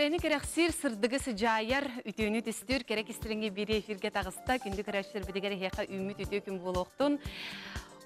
Керени керексир сырдыгы сыжайар үтүүнү түстүр керек истиринге бири эфирге тагыста күндү керексир бидегер хека үмүт үтүү күн болохтун.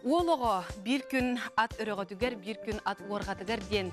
Уолого бир күн ат өрөгөтүгер, бир күн ат уоргатыгер ден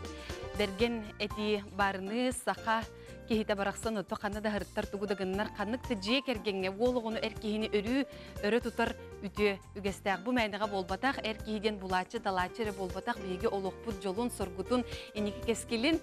берген эти барыны саха кихите барақсан отто қанна да хырттар тугудагыннар қаннык же кергенге уологону эркихини өрүү өрө тутар үтө үгестәк бу мәйнага болбатак эркихиден булачы талачы ре болбатак биги олокпут жолун соргутун иники кескилин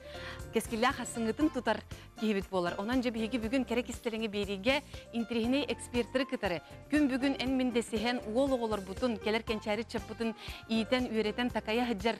кескилля хасыңытын тутар кихибит болар онан же биги бүгүн керек истереңе бериге интрихини эксперттери кытары. Күн бүгүн эн миндесихен уологолор бутун келер кенчари чаппутун иитен үйретен такая хыджар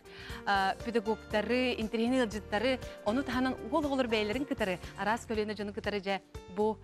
педагогтары интрихини ылжыттары ону таханан уологолор бәйлерин кытары. Арас көлөне жону кытары же бу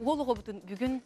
уолого бутун бүгүн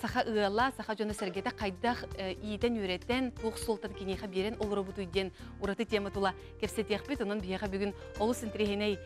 саха ыалла саха жону сергете кайдах иитен үйреттен тух султан кинеха берен олоро бутуйден ураты тема тула кепсетехпит онун бияха бүгүн олус интрихиней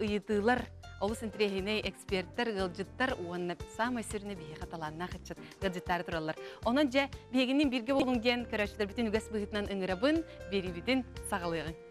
ыйытыылар олус интрихиней эксперттер ылжыттар уонна самый сирне бияха таланна хычыт ылжыттары туралар онун же биегинин бирге болгон ген көрөчүлөр бүтүн үгес быгытынан ыңырабын берибитин сагалыгын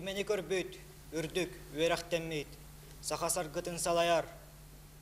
Үтімені көрбөт, үрдік, өрәқтенмейт, сақасар гытын салаяр,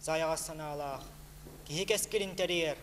саналақ, кихи кәскелін тәрейер,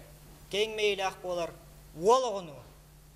кең мейлақ болар, ол оғыну,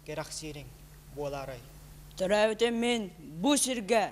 керақ сирің боларай. Тәрәуітен мен бұ сірге,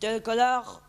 тәлкалақ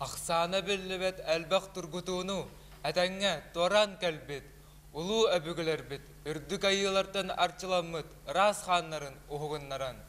Ақсаны білібет әлбәқ тұргутуыну, әтәңе торан кәлбет, улу әбігілер бет, үрдік айылартан арчыламыт, рас ханнарын ұғығыннаран.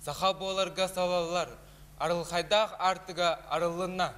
Саха боларға салалар, арылхайдақ артыға арылына.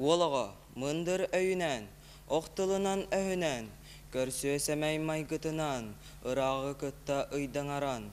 Олығы мындыр өйінен, оқтылынан өйінен, көрсө сәмәй майгытынан, ырағы күтті ұйдаңаран,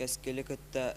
кәскелі күтті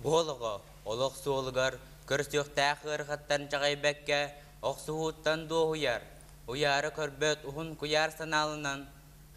Болығы, олық суылығар, көрсөк тәқір қыттан жағай бәкке, оқсуғыттан доғыяр. Уяры көрбөт ұхын күяр саналынан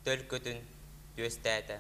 төлкөтін төстәді.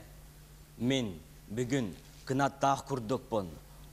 Мен бүгін кынаттақ күрдікпін,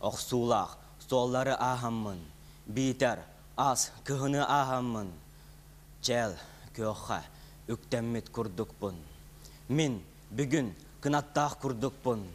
оқсулақ, соллары ағаммын. Бейтер, аз күхіні ағаммын. Чәл, көқа, үктәммет күрдікпін. Мен бүгін кынаттақ күрдікпін.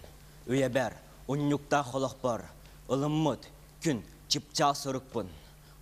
Өйебәр, ұннюктақ қолық бар. Ұлыммыт, күн, чипча сұрықпын.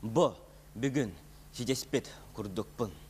Бұ, бүгін сидеспет күрдікпін.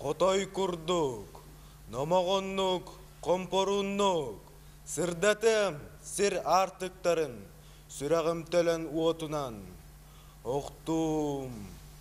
котойкурдук номогондук компорундук сырдатым сир артыктарын сурагым төлөн уотунан октум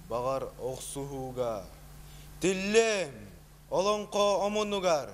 багар оксууга тиллем олоңко омунугар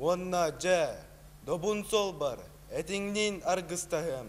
анна же добун солбар этиңдин аргыстам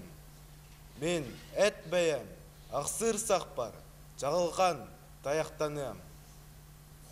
мен эт баем аксыр сакпар жагылган таяктаным.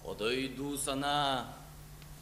Ходойду сана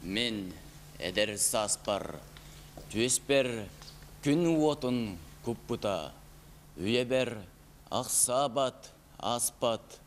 мен эдер саспар түеспер күн уотун куппута үйебер ақсабат аспат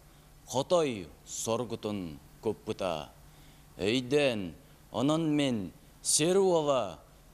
хотой соргутун куппута өйден онон мен сері ола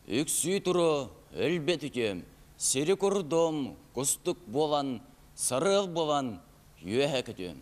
үксүй туру өлбет үкем сері курдом кустук болан сарыл болан юэхэ күтем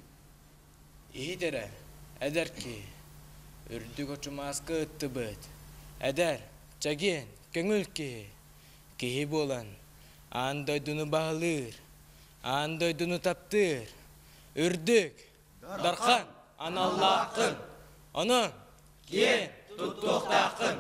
Иидере, әдәр ки, үрдік очымасқы үтті бұд. Әдәр, чаген, көңіл ки, кихи болан, андойдуну бағылыр, андойдуну таптыр. Үрдік, дархан, оның, кен, тұттуқтақын.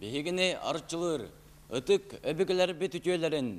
Бейгіне арчылыр, ытык өбігілер бетүтелерін,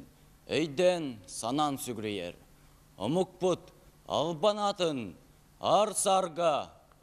өйден санан сүгірейер. Омук бұт, албанатын,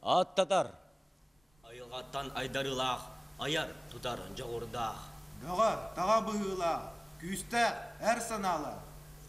арсарға аттатар. Айылғаттан айдарылақ, аяр тұтар жоғырдақ. Дұға таға бұйыла, күсті әр саналы.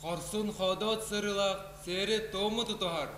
Қорсын ходот сырылақ, сері тому тұтығар.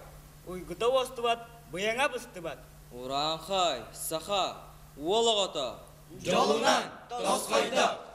Уйгыта остыбат, бұяңа бұстыбат. Уранхай, саха, уолығыта. Жолынан тосқайда.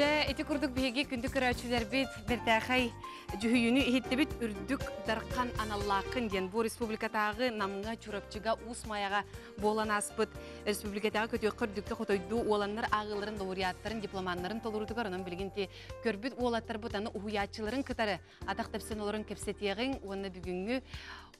Жа эти курдук биһиги күндү көрөөчүлөр бит бертахай Жүхүйіні ихиттебит үрдүк дарқан аналлақын ден бұл республикатағы намға чурапчыга ус маяға болан аспыт. Республикатағы көтөй қырдүкті қотойду оланнар ағыларын, лауреаттарын, дипломанларын толырудығар, онын білгенте көрбіт олаттар бұтаны уhuячыларын кытары. Атақ тәпсен оларын кепсетеғін, оны бүгінгі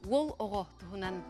ол оғы тұхынан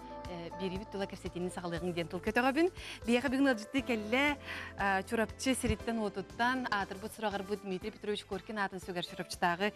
берибит тула кепсетинин сағалығын ден тұл көтөға бін. Бияға бүгін ыджытты келле чурапчы сириттен отуттан атыр бұт сұрағар бұт Дмитрий Петрович Коркин атын сөгер чурапчытағы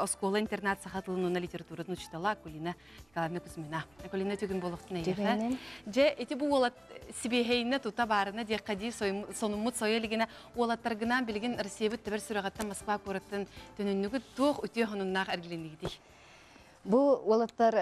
оскола интернат сахатылынуна литературатын учтала Акулина Николаевна Кузьмина. Акулина түгін болықтын әйеха. Же, эти бұл олат сибехейіне тута барына декади сонумут соялигіне олаттаргынан білген Росиябыт тәбір сұрағаттан Москва көріттін түніннігі тоқ үтіе хонуннақ әргіленігідей. Бұл олаттар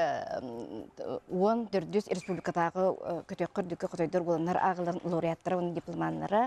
он дүрдүс республикатағы көтөккөр дүкө котойдор боланар ағыларын лауреаттары, оның дипломанлары.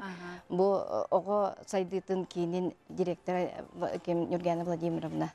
Бұл оғы сайдытын кейінен директора кем Юргена Владимировна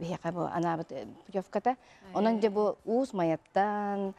бияқа бұл анабыт путевката. Онан же бұл уус маяттан,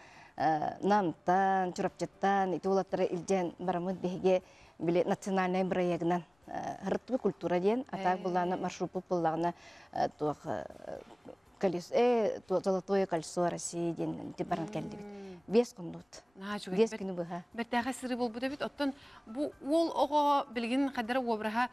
намтан, чурапчаттан, ити олаттары илден барамыд беге биле национальный проектынан хырттыбы культура ден, атақ бұланы маршрут бұллағына колесо, э, то золотое кольцо России ден баран келди бит. Бес күннут. Бес күнү быха. Бертәгә сыры бул бу бит. Оттон бу ол ого билген кадәр обраха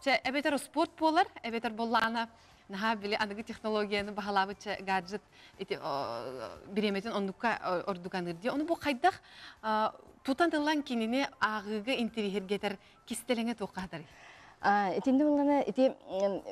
че эбетер спорт болар, эбетер боллана наха биле аныгы технологияны баһалабыча гаджет эти биреметин ондукка ордуканыр ди. Оны бу кайдах тутан тылан кинине агыгы интерьергетер кистелеңе токадыр. Этинде булгана эти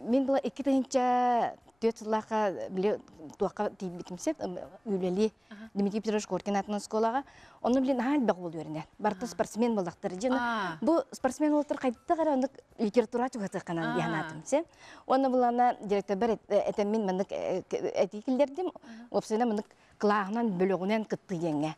мен була 2 тыгынча төт сыллака биле туакка тийбитимсет үйлели Дмитрий Петрович Коркин атынан сколага оны биле хал баг болду берне барты спортсмен болдактыр жена бу спортсмен болтыр кайтты кара аны литература чугаты канан янатым се оны булана директор бер этем мен мындык этикилдердим опсена мындык клагынан бөлөгүнөн кытты еңе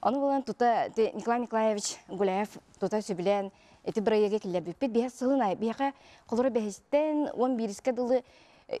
оны булан тута Николай Николаевич Гуляев тута сөбилен эти бирайга килебиппит бия сылынай. Бияка колора бехистен 11 дылы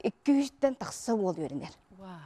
200-тен тақсы ол өрінер.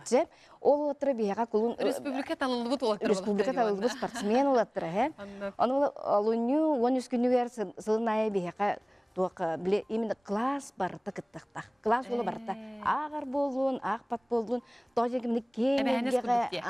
Жеп, ол олаттыры бияға күлін... Республика талылыбыт олаттыры. Республика талылыбыт спортсмен олаттыры, хе? Оны олуну, он үс күні бер сылынайы бияға туақ біле именно класс барыта кыттықта. Класс болу барыта. Ағар болуын, ақ пат болуын, кімді.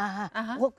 Ол.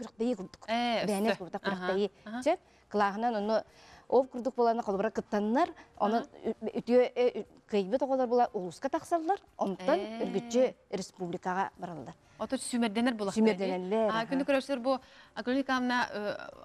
Жеп, клағынан оны ол күрдік боланы қолыбыра кыттаннар, оны үтіе кыйбет оголар була улуска тахсаллар, онтан үргүчө республикага баралдар. Ото сүмерденер була. Сүмерденерлер. А күнү көрөшөр бу академикамна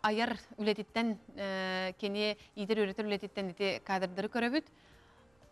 аяр үлетиттен кене идер өретер үлетиттен ите кадрдары көрөбүт.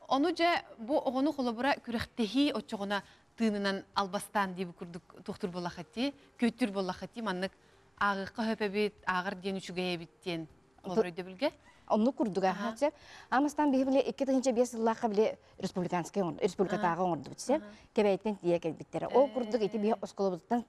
Ону же бу огону холобура күрөхтехи очогуна тыынынан албастан дип курдук тухтур болахати, көттүр болахати маннык агыкка хөпөбүт, агыр ден үчүгөйбиттен. Олор өйдө билге? Онну курдуга хача амастан биле икки тыгынча бес сыллака биле республиканский республикатагы битсе кебейтен тие келбиттер ол курдук ити бихи осколобуттан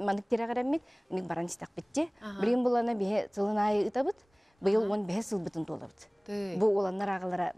манык тере караммит мик баран истак битти билин булана бихи сылынайы ытабыт быйыл он бес сылбытын толабыт бу оланнар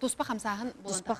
туспа туспа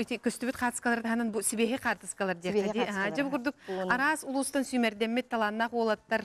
ити көстүбүт ханан бу сибехи катыскалар дияди жеп курдук. арас улустан таланнак олаттар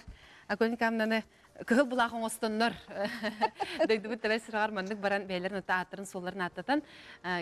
кыһыл булаахын остоннор дойдубут табай сырагар мандык баран бээлерин ыта аттырын солларын аттатан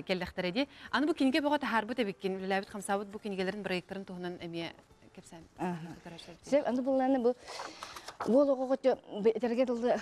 келдехтер эди. Аны бу киниге бого тахарбыт эбиккин үлэлэбит хамсабыт бу кинигелерин проекттарын туһунан эме кепсен сеп аны буланы бу ол огото терге дылды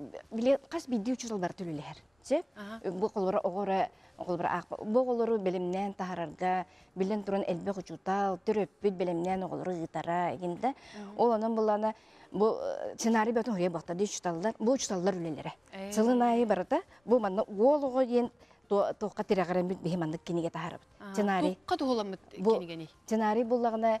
биле кас бидди учурал бар түлүлер сеп бу колбара огора оголбара ак бу оголору белемнен тахарарга билен туран элбе учутал төрөппүт белемнен оголору гитара эгинде ол анан буланы бу сценарий бөтөн хыя бакта ди чуталлар бу чуталлар үлелере сылынайы барата бу манна уолого ен тоққа тирагарам бит бихи мандык киниге тахарып сценарий. Тоққа туоламыт кинигени сценарий буллагына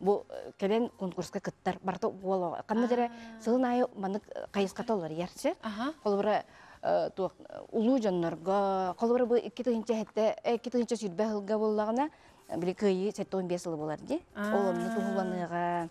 бу келен конкурска кыттар барта уолого канна дере сылынайы мандык кайыска толар ярсе колбара туак улуу жоннорго колбара бу икки тыгынча хетте икки тыгынча сүрбе хылга буллагына били кыйы бес ыл болар ди. Оломну тугуланыга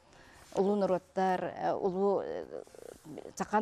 улуу народтар улуу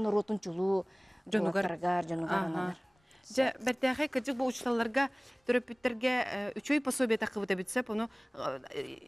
урутун чулуу жонугаргар жонугар Же бертәхе кыжык бу учталларга төрөпүттерге үчөй пособие такыбыта битсеп, уну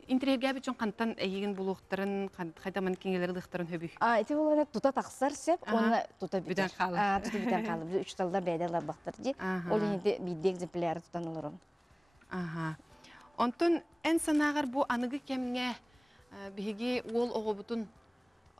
интерьерге бичон кантан эйген булуктарын, кайтаман кеңелер дыктарын хөбү. А, эти буланы тута таксар сеп, оны тута битер. Бүтән калы. А, тута бүтән калы. Үчталлар бәйдәләр бактыр ди. Ол инде бидде экземпляр тутан олором. Ага. Онтон эн санагар бу аныгы кемге биһиги ол Ото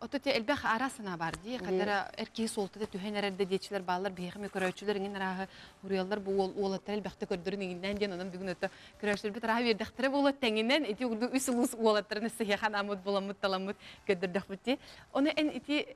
те элбэх ара сана бар ди. Кадара эрки солтада түһенерде дечилер баллар көрөчүлөр иңин рахы урыялар бу ол олаттар элбэхте көрдөрүн иңинден ден онун бүгүн өтө көрөчүлөр бит рахы бердехтере болот теңинен эти урду үс улус олаттарын сыяхан амут боламут таламут көдөрдөх бити. Оны эн ити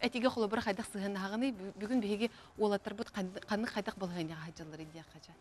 этиге холобур хайдах сыгынагыны бүгүн биһиги олаттар бут канны хайдах болгайны хажалар иди хажа.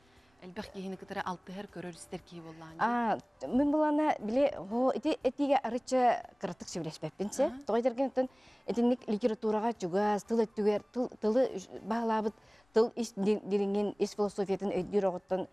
Элбэх киһини кытара алтыһар көрөрүстер кии боллаан. А, мен булана биле хо ити этиге арыча кыртык сөйлөшпеппинсе. Той дерген тон этинник литературага жугас, тыл өттүгер, тылы баалабыт, тыл ис диринген философиятын өйдүр оготтон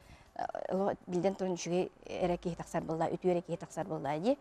билден тон шуге эреки таксар болла, өтү эреки таксар болла ди.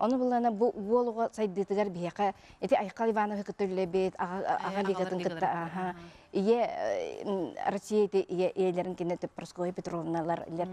Оны булана бу уолуга сайдытыгар бияка эти Айкал Иванов көтөллебет, ага лигатын кытта, аха. Ие Россия те ие иелерин кине Прасковья Петровналар, илер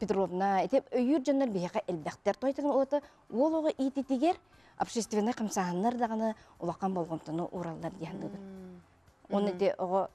Петровна, эти өйүр жаннар бияка элбәктер тойтыгын оты уолуга ититигер общественный камсаганнар даганы улакан болгонтону ураллар дияндыгы. Оны де ого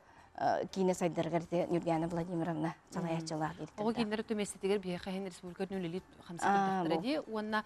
кине сайдаргар те Юлиана Владимировна салаячылар дейді. Ого киндер төместетигер бияка хен республика нөлелит хамсагаттар ди. Уонна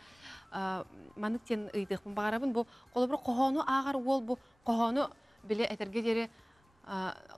манык тен ыйдык багарабын бу колобур кохону агар ол бу кохону биле этерге дере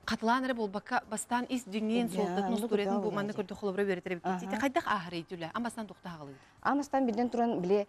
катыланыры болбакка бастан ис дүнген солтатын устуретін бу манны көрдө холобура беретер бит. Тите кайдак агар ыйдүлө. Амастан туктагылы. Амастан билден туран биле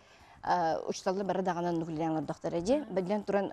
учталлы бары дагана нуклеянлар доктор эже. Билден туран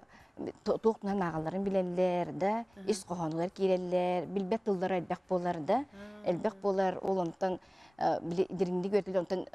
туукнан агаларын билеллер да, ис кохонугар киреллер, билбет тылдары элбек болар да. Элбек болар ол онтан диринди көртүлө онтан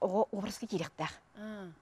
ого образга киректак.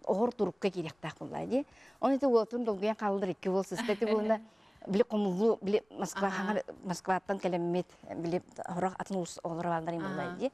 Огор турукка киректак булай ди. Оны те уолтун долгуян калдыр икки бол систети булна биле комулу биле Москва хаңар Москваттан келеммет биле хорак атын ус олор балдар булай ди.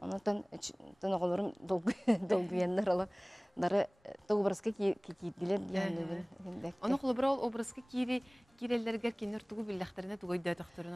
Онотон тон оголорум долгуяннар ала дары то образга кийдилер дияндыгын. Оны холобра ол образга кири киреллергер кинер тугу биллахтарына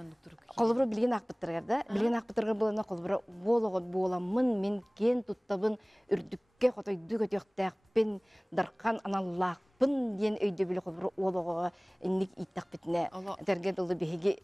ондуктур. Холобра билген акпыттыргар да, билген холобра болгот боламын мен кен туттабын үрдүкке көтөктәкпен даркан аналлакпын диен өйдө биле холобра ологога инник иттак битне. Терге долду биһиги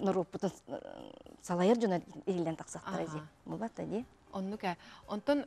норуппутун салайыр жона илен таксактар эди. Булбатта ди. Оннука. Онтон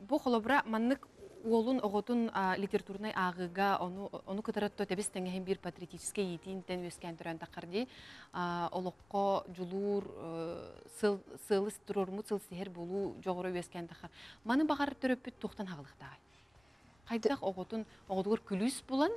бу холобра маннык уолун оготун литературный агыга ону ону кытаратто тебис теңеһин бир патриотический итинтен өскән төрән такырди олоққо жулуур сыл сылыс турормут сыл сихер булу жогоро өскән такыр маны багар төрөппүт тухтан оготугар күлүс булан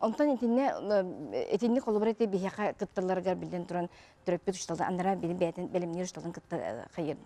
Онтан итинне итинне колобрете бихяка кыттыларга билден туран төрөппүт ушталды анара били бетин белемнер ушталдан кытта хайыр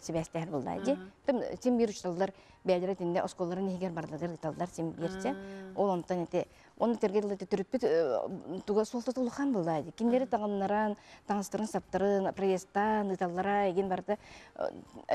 себестер булда ди. Тим тим бир ушталдар бәдер итинне осколларын егер бардылар италдар тим берсе ол онтан ите оны тергелде төрөппүт туга солта тулхан булда ди. Киндери тагыннаран таңыстырын саптырын проестан италлара еген барды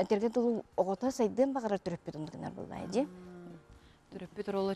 терге тулу огота сайдын багара төрөппүт ондыгынар булда ди.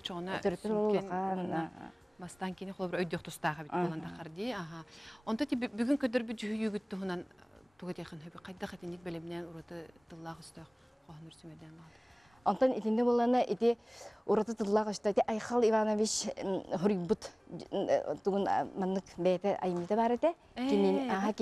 Чоңна. Төрөппүт ролы хан. Бастан кини өйдөх тустаға бит болан тахарди. Аха. Онта ти бүгүн көдөр бу жүйү гүттү хунан туга техин хөбү кайда хатиник белемнен ураты тыллах устах кохнур сүмеден. Онтан итинде болана ити ураты тыллах Айхал Иванович хурибут тугун маннык бете бар эте. Кинин аха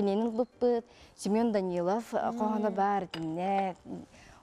Данилов кохана бар тинне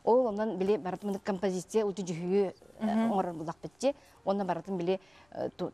ол онан биле баратмын композиция ути жүйү оңорор булак битти онна баратын биле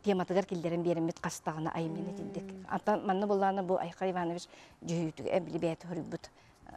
тематыгар килдерин беримит кастагына айымын этилдик ата манны булланы бу айка иванович жүйүтүг биле бет хөрүбүт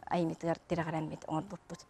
айымитыгар тирагарамит оңор буппут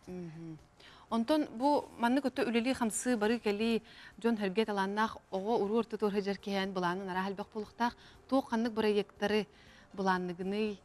Онтон бу манны көтө үлели хамсы бары кели Джон Хергет аланнах ого уру орты тор хажар киһен буланы нара халбак булуктак тоо каннык проекттары буланныгыны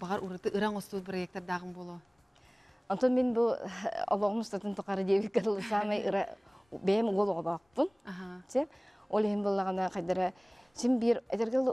багар урыты ыран осту проекттар дагын боло. Онтон мен бу олоғым ұстатын тұқары дебі кірілі самай ыра бәйім ол оғылақпын. Те, ол ең болағына қайдара сен бір әтергел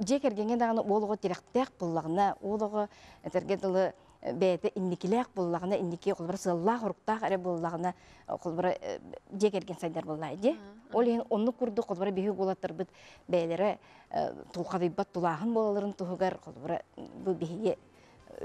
же кергенген дағаны олығы теректәк болағына, олығы әтергелі бәйті инникіләк болағына, инники қолбара сыллақ ұрықтақ әрі болағына қолбара же керген сайдар болайды. Ол ең оны күрді қолбара бейі болаттыр бұд бәйлері тұлқадайбат тұлағын болаларын тұғығар қолбара бұл бейі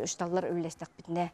үшталар өлестек бітіне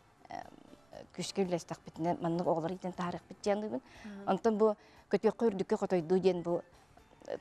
күскө үлестак битне маннык оголор итен тарих бит жаныбын. Онтон бу көтөк көрдүккө котойду ден бу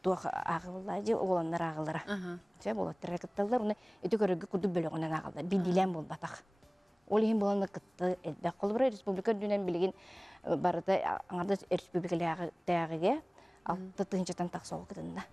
туох агылла же оголаннар агылара же болоттар кытталлар уна эти көрөгү куду бөлөгүнөн агалда бидилен болбатак ол ихин боланы кытты элбек колбура республика дүнен билигин э, барыта аңарда республика таагыге алты тыгынчатан так соол кытында.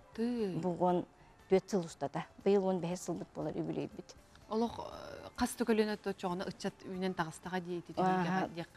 Бугон төт сыл устата. Быйыл он болар үбүлейбит Олох қас түгөлөнө то чоғына ычат үйнен тағыстаға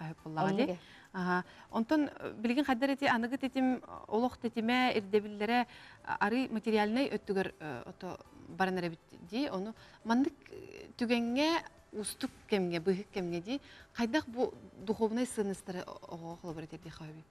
хөп боллага ди. Оннеге. Аха. Онтон э, билген хаддар эти аныгы тетим олох тетиме ирдебиллере ары материальный өттүгөр э, баранар бит ди. Оны мандык э, түгенге устук кемге, быхык кемге ди. Кайдак бу духовный сыныстары ого холобыр этеп хаби.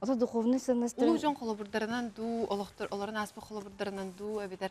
ото духовный ценностьтер Улуу жон холобурдарынан ду, олохтор, оларын аспы холобурдарынан ду, эбетер,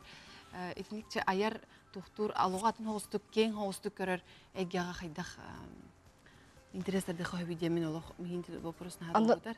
итиникче аяр тухтур, алуға атын хоғыстук, кен хоғыстук көрөр, эгяға хайдах интерестерді хойби демен олох, вопросына Анда- хадалудар.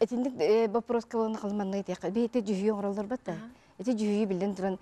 Этиндик вопроска болна калманны тияка. Би эти жүйі оңралдар бата. Эти жүйі билден туран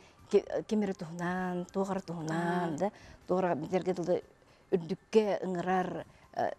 кемері туһунан, туғар туһунан, да, туғар бидерге дылды үрдүкке ыңырар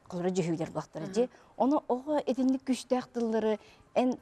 колора жүйілер булактар же. Оны ого этиндик күчтәк дыллары эн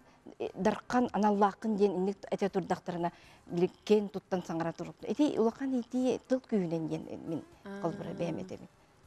даркан аналлакын ден инник эте турдактарына билкен туттан саңара туруп. Эти улакан эти тыл күйүнен ден мен колбура бәйметем.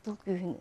Тыл күйүн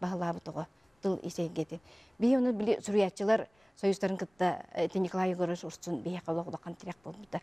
баһалабы тога тыл исегети. Би оны били сурьячылар союздарын кытта эти Николай Егорович урсун бия калоглакан тирек болбута.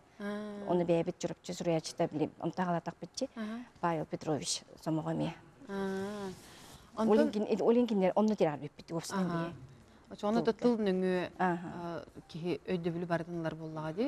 Оны бәйбет жүрөпчү сурьячыта билим. Онтагала такпытчы Павел Петрович самогоме. Олинкин олинкинер онны тирек биппит уфсын бия. Очоны да тыл нүңү кихи өйдөбүлү бардынлар боллага ди.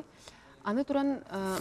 Аны туран э,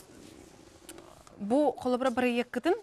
бу холобра проекттын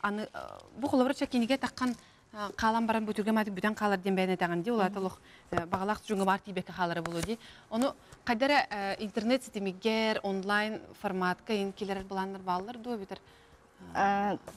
аны э, бу холобра чакиниге таккан э, калам баран бүтүргө мати бүтөн калар дем бәйне таган ди улар толук багалак жүнгө бар тибек халары болу ди. Оны кайдара э, интернет ситемигер онлайн форматка ин килер буланнар баллар ду битер.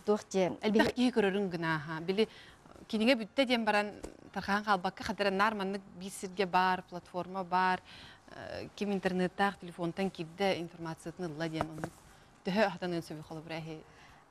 Тухте Элбек кии көрөрүн гына ха. Киниге бүтте дем баран тархан калбакка хадара нарманнык бисирге бар, платформа бар, э, ким интернеттах, телефонтан кирде информацияны ла дем. Төһө хатанын сөбү холу бирәһи.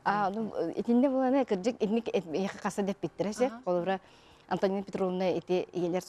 А, ну, этинде буланы кырдык этник эхе каса деп биттересе. Колбура Антонина Петровна эти елер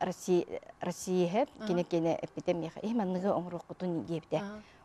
Россия Россия хеп кине кине эпитем яха. Э манныгы оңрок кутун.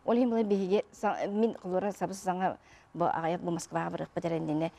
Ол булай биге мин колбура сабыс саңа бу агаяк бу Москвага барып бетерендене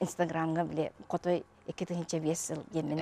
Инстаграмга биле котой эки тыгынча весел емен.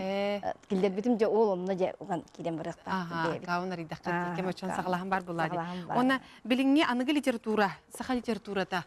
Килдер битим же ол онна же уган кидем барып. Аха, кауна ридакка кем очон сагалахан бар бар. Она билиңне аныгы литература, саха литературата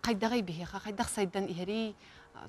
кайдагы бихе, кайдак сайдан ихери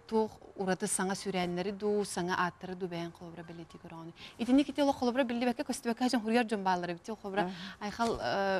тух ураты саңа сүрәннәре ду, саңа аттары ду бәян колобра билети көрәне. Итини ките ло колобра билли бәкә хурьяр бите колобра. Айхал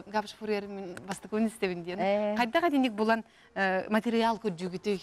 габш хурьяр мен бастыкын истебин диен. Кайдагы диник булан э, материал күрҗүгүтү.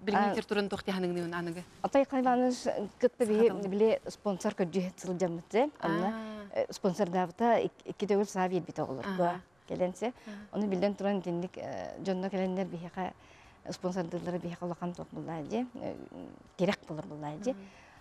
Билиң А- литератураны тохти ханыгны аныгы. Атай кайбаныш кытты биле спонсор давта. Келенсе, туран жонно келендер бияка спонсордылары бияка лакан топ буллайжы. Керек булар буллайжы.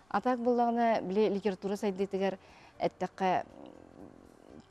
Атак буллагына биле литература сайдытыгар эттекка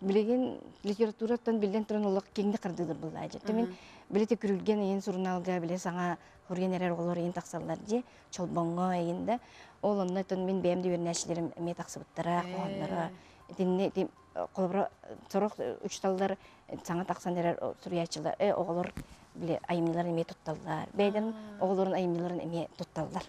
билеген литератураттан билден туран улак кеңде кырдыдыр буллайжы. Темен билете күрүлген эйин сурналга биле саңа хүргенерер олар эйин таксалар же чолбоңго эйин да ол оннотон мен бээмди бернәшлерим эме таксыбыттара кооннора тинне тим колбро сорок учталдар саңа таксанерер сурьячылар э оголор биле айымнылар эме тутталлар бэйден оголорун айымныларын эме тутталлар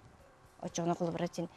очоно колбро тин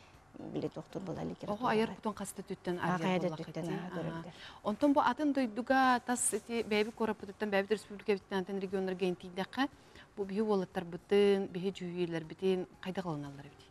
биле доктор була литература Ого аяр кутон касты түттен А, авиа каяда боллак түттен, эти. ага, Ага. көрөмдө. Онтон бу атын дойдуга тас эти бэби корапытыттан бэби республика биттен антен региондар гентийдакка бу бихи болаттар бытын, бихи жүйүйлер битин кайда калыналар бити.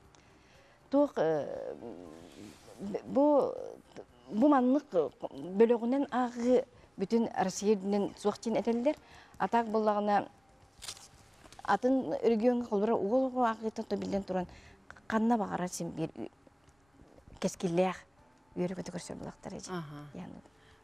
туох бу бу маннык бөлөгүнөн агы бүтүн Россия дүнен суактин этелдер атак боллагына атын регионга колбура уголго агыта то билден туран канна багара син бир кескиллеах үйрөгөтө көрсө булактар эже. Яны.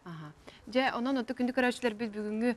Ага. Же онон оту күндү көрөчлөр бит бүгүнгү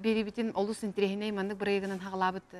бери битин олус интерехине мандык бырыгынан хагалабыт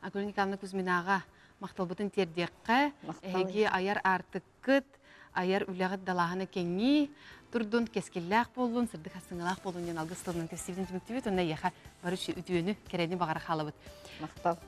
Акулина Николаевна Кузьминага макталбытын тердекке эги аяр артыккыт аяр үлягыт далахана кеңи турдун кескиллах болун сырдык хасыңалах болун ден алгы стылын тестибин тимиктибит онна яха барыш үтүөнү керени багара халыбыт мактал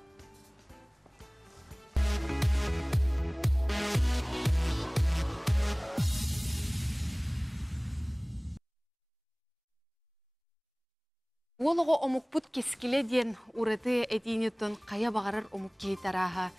Уолого омукпут кескиле диен ураты этинитон кая багарар омук кейтараха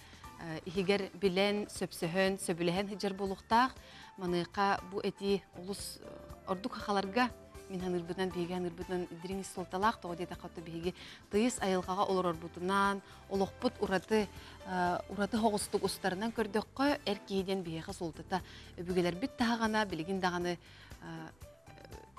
ихигер билен сөпсөһөн сөбүлэһен хыжар болуктаах маныка бу эти улус э, ордук хахаларга мин ханырбытан биге ханырбытан диринис солталаах того дейта катты биги тыйыс айылгага олор орбутунан олохпут ураты э, ураты хогустук устарынан көрдөккө эр кейден биеха солтата өбүгелер бит тагана билигин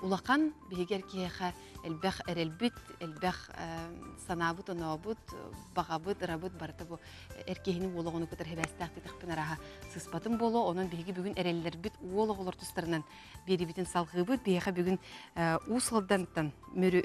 улақан бигер киеха элбэх эрелбит элбэх санабут онобут багабыт рабыт барта бу эркехини уологону кытар хебестахты тахпын араха сыспатын боло онун биги бүгүн эреллер бит уологолор тустарынан берибитин салгыбыт биеха бүгүн уусалдантан мөрү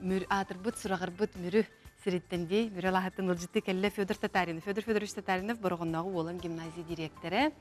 мөр атырбыт сурагарбыт мөрү сириттенди миралахатын ылжыты келле Федор Татаринов. Федор Федорович Татаринов борогоннагы Олан гимназия директоры.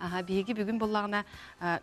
Бүгүн боллагына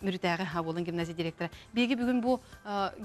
мүрүтәгы ха Олан гимназия директоры. Биги бүгүн бу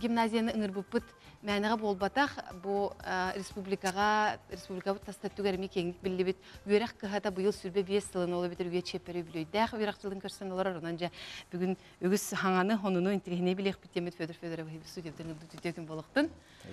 гимназияны ыңырбыппыт мәнеге болбатах бу республикага республикага тастап түгәрми кеңик биллибит. Үерәк кыхата быйыл сүрбе 5 сылын олы битер үе чепери билөйдәк. Үерәк жылын көрсән олар онан жа бүгүн үгүс хаңаны хонуну интелигене билек битемет Федор Федорович студиядан түтөкөн болуктун.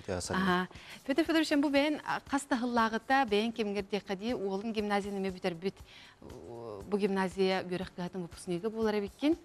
Ага. Федор Федорович бу бен қастағылағыта бәйін кемгерде қады олын гимназияны ме бүт бұл гимназия бүйрек кәтін выпускнигі болар беккен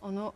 оны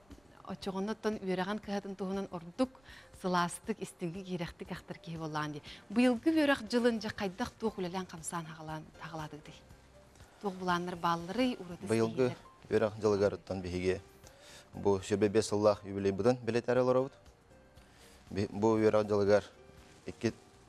очоғоноттон бүйрәгән кәһәтен туһунан ордук сыластык истинги істігі керекті қақтыр кей ди. де. Бұйылғы җылын жылын кайдак тух үләлән камсан хагалан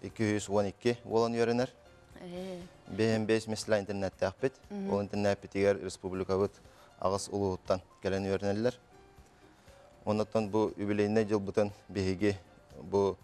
212 12 болан үйренер. БМБС mesela интернетте ақпет. Ол интернет бітігер республика бұд ағыз ұлығыттан кәлен үйренерлер. Онаттан бұл юбилейіне жыл бұтын бейге бұл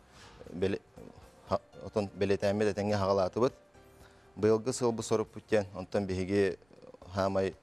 отын дәтенге бұд. Бұйылғы сыл бұ сұрып бүттен, онтан бейге хамай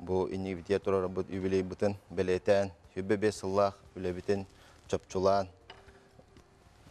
бұл инегбитер бұд юбилей бұтын белетән, юбе бес ұллақ, үлебітін,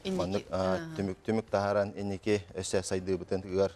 Маннык түмүк түмүк тахаран энеке сайды бутен тыгар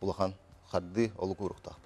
улахан харды олу куруктак.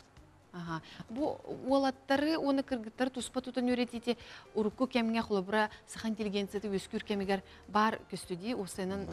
Ага. Бу уолаттары оны кыргыттар туспа тутан үйретите урукку кемге хулабра сахан интеллигенцияты өскүр кемегер бар көстүди осынын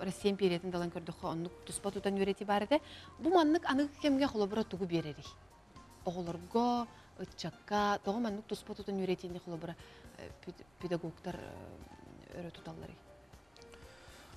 Россия империятын далан көрдөх оннук туспа тутан үйрети бар эде. Бу маннык анык кемге хулабра тугу берери. Оголорго ытчакка того маннык туспа тутан үйретинде хулабра педагогтар өрө туталлары.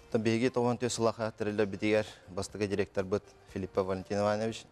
Табиги тоған төс сылаха тірілі бітігер бастығы директор бұд Филиппа Валентин Иванович.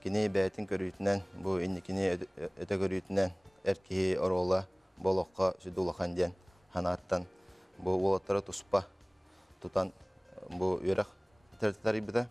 Кіне бәйтін көрүйтінен, бұл инні кіне өті көрүйтінен әркеге орола болоққа сүдулақан ден ханаттан бұл олаттары тұспа тұтан бұл өрек тәртітар біті.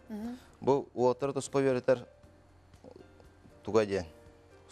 Бұл олаттары тұспа өретер туға ден,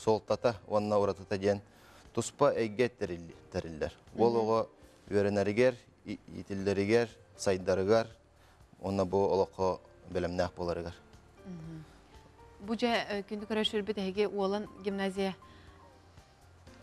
солтата, онна ұратыта ден, әйге тәрілдер. Ол оға өренәрігер, итиллеригер, сайдарыгар, онна бу олоқо белемнәк боларыгар. Бу жа күндү көрөшөр бит эге уолан гимназия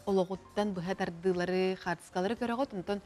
олоғуттан бұға тардылары, хартыскалары көрөгөт, онтон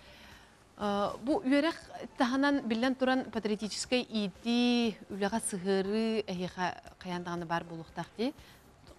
бу үйерек таханан билен туран патриотической ити үлеға сығыры әйеға қаяндағаны бар болуқтақ де.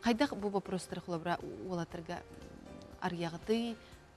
Қайдақ бу вопростар хулабра олатырга арияғыты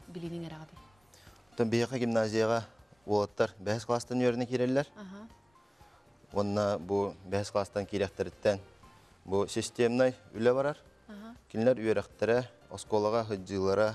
билинин әрағыды? Тон бияқа гимназияға олаттар бәс класстан үйеріне керелілер. Онна бу бәс класстан керектеріттен бу системнай үлі барар. Кинлер үйеректері осколаға хыджылара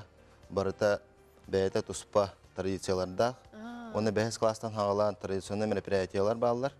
барыта бәйті туспа традицияларда. Оны бәс класстан хағалан традиционный мероприятиялар балалар.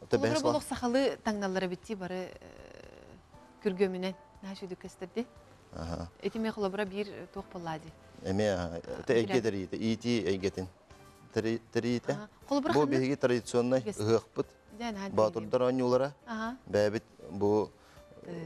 Олары болық сақалы таңналары бітті бары күргөмінен нәшуді көстерді. Этиме құлабыра бір тоқ болады. Эме, это эйгетер ити, ити Терите. Бу биһиги традиционный ыгыкпыт. Батурдар анюлара. Бәбит бу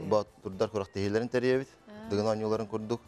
батурдар курак тегелерин теребит. Дыгын анюларын курдук.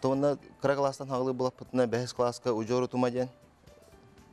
Тонна кыра класстан хагылы булап пытна бәһис класска ужору тумаден.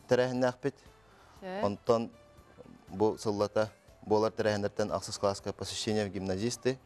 Терәһен нәхпит. Онтон бу сыллата болар терәһендерден аксыз класска посещение в гимназисты.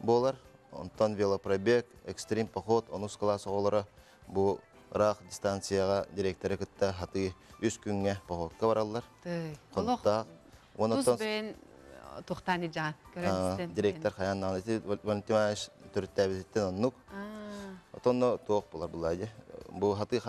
Болар. Онтон велопробег, экстрим поход, онус класс олара бу рах дистанцияға директоры кытта хаты үс күнгә походка бараллар. Контак. Онотон бен тухтани жан көрөмүстен. Директор хаян нанати Валентин Иванович төрттәбиттен оннук. Отонно тоқ булар булайды. Бу хаты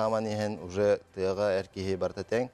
уже тыга эркеһе барта тең.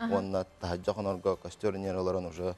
онна тахаджа хонорго костер уже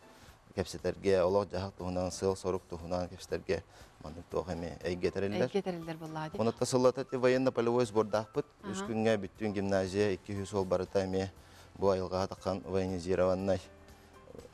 кепсетерге олох жахак туһунан сыл сорук туһунан кепсетерге мандык туох эми эйгетериллер Әйгетерілдер боллады. Оны тасыллата те военно полевой сбордахпыт. Үс күнгә бүттүн гимназия 200 ол барыта эми бу айылга таккан военизированный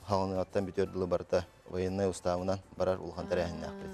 халыны аттан бүтөрдүлө барыта военный уставынан барар улхан тәрәһиннәк бит.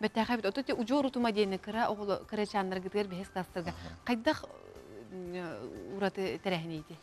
Бәттәхә бит ототе ужор утума дейне кыра оғлы кыра чаннар гидгер бехес класстарга. Кайдах ураты тәрәһинейди.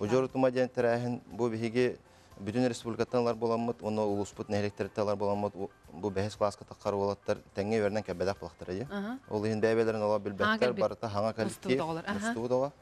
Ужор тумадян тәрәһин бу биһиге бүтүн республикатанлар боламыт, оны улуспут нәһлектерттелар боламыт, бу бәһес класска таккар болаттар, тәңге бердән кәбәдәк булактыр ди. Ул ин бәбәләрен ала билбәттәр, барыта хаңа коллектив, усту дага.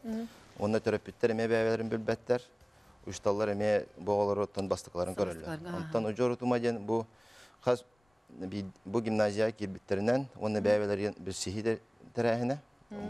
Онда терапевттер эме бәбәләрен билбәттәр. Ушталлар эме богалары тон бастыкларын көрәләр. Онтан ужор тумадян бу хас бу гимназия кирбиттеринен, оны бәбәләр бер сихи тәрәһинә.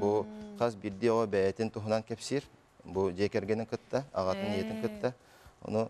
Бу хас бирди о бәйтен тухунан кепсир. Бу жекергенен кытта, агатын ниетен кытта. Оны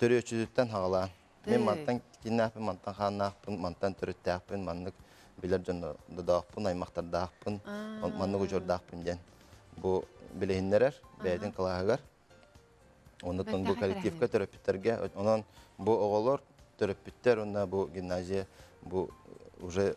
төрөчүдүттен хагала. Мен мантан киннапын, мантан ханнапын, мантан төрөттәппин, маннык билер жон дадаппын, аймактардаппын, маннык ужордаппын ден. Бу билехиннерер, бәйтен кылагар. Ондан бу коллективка терапевттерге, онан бу оголор терапевттер, онда бу гимназия бу уже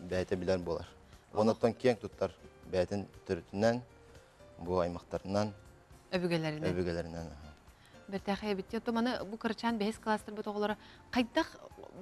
бәйте билер болар. Ондан кең туттар бәйтен төрөтүннән, бу аймактарынан, Өбүгеләринен. Өбүгеләринен. Бәттәхә бит. То маны бу кырчан бехес класстар бит оғлары кайдах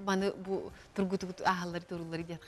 маны бу тургутугут ахаллар туруллар дият.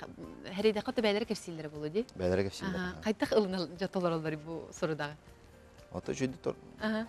Хәредә каты бәйләр кепсилләре булды ди. Бәйләр кепсилләре. Кайдах ылына жаталар алар бу сорудагы. Ото жүді тор Ага.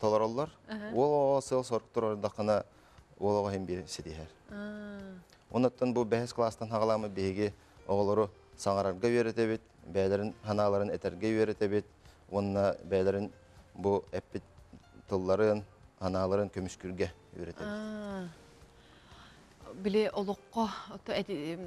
толороллар. Ол сыл сорктор дакына олого хем бир сидихер. Онаттан бу бәһис класстан хагаламы беге оголору саңарарга үйрәтебит, бәйләрен ханаларын этерге үйрәтебит. Онна бәйләрен бу эппит тылларын, ханаларын көмүскүргө үйрәтебит. Биле олоққа ото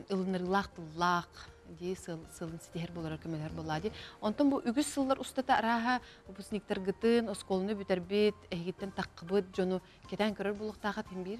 ылынырлақ тыллақ сыл сылын ситер болар көмөлөр болады. Онтон бу үгүс сыллар устата араха выпускниктер гытын осколны бүтербит, эгиттен таккыбыт жону кетен көрөр булуктагы тем бир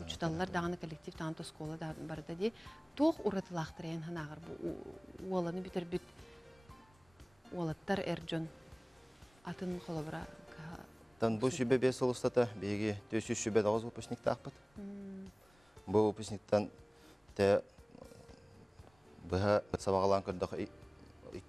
учталлар даганы коллектив тагын тоскола да барда ди. Тох уратылактырын ханагыр бу уоланы бүтербит. Уолаттар эржон атын холобра Тан бу шүбе бес олыстата беге төсү шүбе дагыз выпускник тақпыт. Бу выпускниктан те быха сабагалан көрдөх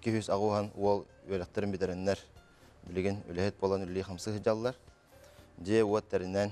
200 агухан ол өрәттерин битереннер билеген үләһет болан үлли хамсы жаллар. Же уаттарынан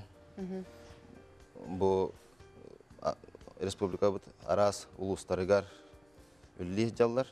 бу республика арас улустарыгар үлли жаллар.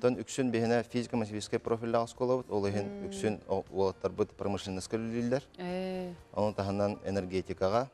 Тон үксүн бехине физика математическая профильдагы школа бут, ол ихин үксүн уолаттар бут промышленность үллилер. Onun таханан энергетикага,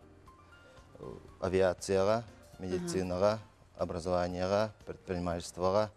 авиацияга, медицинага, образованияга, предпринимательствога,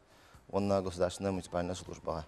онна государственная муниципальная службага.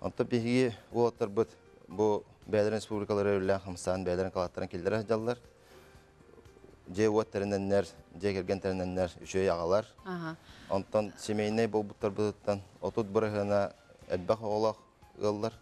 Онта биги уолаттар бут бу Бәдерен республикалары үллән хамсан бәдерен калаттарын жаллар. Же уаттарыннар, же кергентериннар үшөй агалар. Онтан семейный болбуттар бұдыттан отут бұрығына әлбәқ оғылақ ғылдар.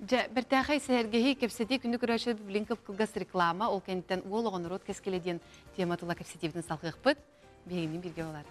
Жа, бертәхай сәргеһи кепсети күнді күрәші блинков кылгас реклама, ол кенттен ол оған рот кескеледен тематыла кепсетивдің салқық бұд, бейгінен бірге олар.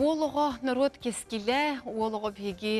Олығы народ кескілі, олығы беге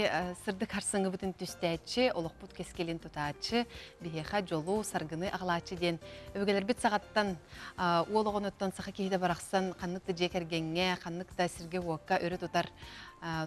сырды қарсыңы бұтын түстәтші, олық бұт кескелін тұтатшы, бейеға жолу саргыны ағылачы ден. Өгелер біт сағаттан олығын өттен сақы кейді барақсан, қаннықты жекергенге, қаннықты сірге уаққа өрі тұтар,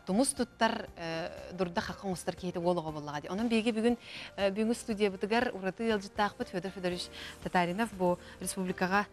тұмыс тұттар дұрда қақын ұстар кейді олығы болаға де. Оның беге бүгін бүгін студия бұтығар ұраты елжіттақ бұт Федор Федорович Татаринов бұл республикаға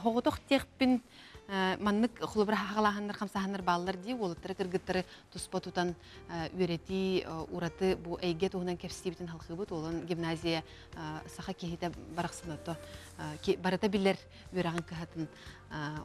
хоғытық текпін маннык хулубра хагалаханнар хамсаханнар баллар ди олыттары кыргыттары туспа тутан үрети ураты бу эйге туһунан кепсибитин халкыбыт олон гимназия саха кехите бараксынато барата биллер үраган кахатын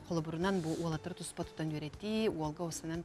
холобурунан бу олаттары туспа тутан үрети олга осанан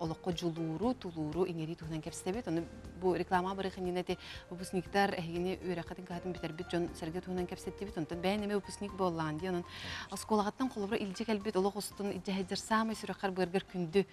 олокко жулууру тулууру иңери туһунан кепсебит оны бу реклама барыхынинети выпускниктар эхигини үракатын кахатын битербит жон серге туһунан кепсеттибит онтон бәйнеме выпускник боллаан ди. Онун осколагаттан холобура илже келбит олох устун иджахеджер самый сүрөккар быргыр күндү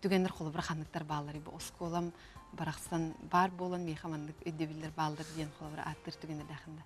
түгеннер холобура ханныктар баалар бу осколам бараксан бар болон мейхамандык өйдөбүллер баалдар диен холобура аттыр түгенер дахында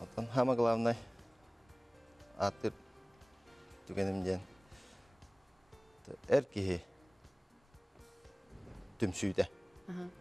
Отон хама главный атыр түгенімден әр кихи түмсүйді.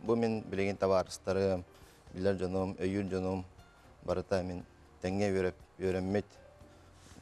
Бұл мен білеген табарыстарым, білер жоным, өйір жоным, барыта мен тәңге өріп, өріммет,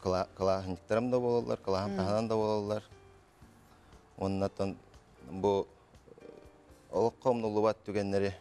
калахынчықтарым да болалар, калахын тағынан да болалар. Оннаттан бұл олыққа ұлыбат түгенлері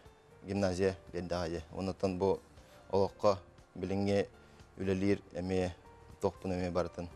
гимназия бердағайы. Оннаттан бұл олыққа білінге үлелер әме тоқпын әме барытын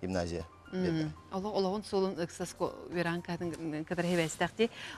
гимназия. Оло олоғын солын ықсаско веран кадын.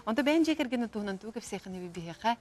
Онда туғынан туғы кепсейхін ебі бейхеқа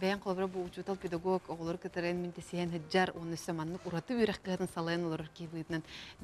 бәйін қолыбыра бұл учутал педагог оғылыр катарен мінтесейін хыджар оны саманны ураты үйрек кадын салайын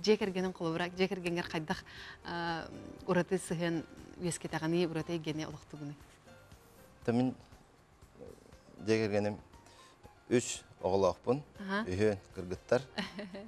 жекергенін қолыбыра жекергенгер ураты ураты. Тамин оғылақпын, үйен кыргыттар.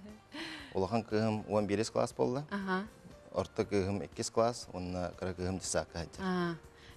Улахан кыгым 11 класс болды. Орта кыгым 2 класс, онна кара кыгым дисака хаджа.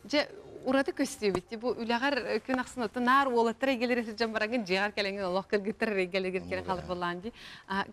Же ураты көстү битти. Бу үлягар күн аксын оту нар олаттар эгелер жан барагын жегар келенген Аллах кыргыттар эгелер кере калыр болланди.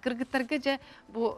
Кыргыттарга же бу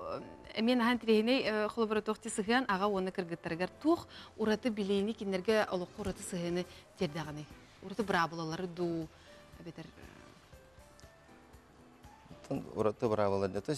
мен хан тирехине холбора тохти сыган ага оны кыргыттаргар тух ураты билейни кинерге Аллах ураты сыганы тердаганы. Ураты брабулалары ду бетер ураты бравалар дете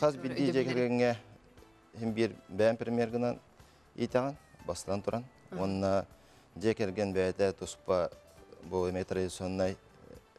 хаз бидди жекергенге хим бир примергынан итаган бастан туран. Онна жекерген бәйте туспа бу эме традиционный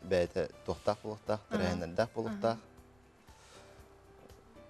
бәйте тохтак булуктак тренердак булуктак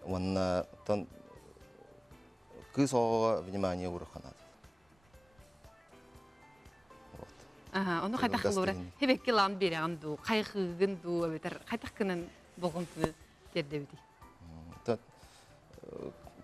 онна тон кыз ого внимание ураханат Ага, оны кайта кылыра. Хебекке лан береган ду, кайгыгын ду, бетер кайта кынын болгонту тердебити.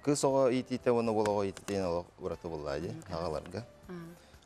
Кыз ого итите оны болого ититен ол ураты буллайды агаларга.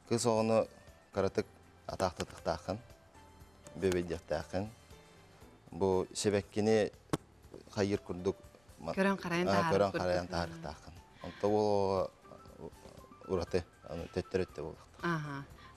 Кыз огону каратык атакты тактакын, бебедяктакын. Бу себеккини хайыр курдук. Көрөн карайын. Көрөн карайын таарыктакын. Онто ол ураты аны төттөрөттө.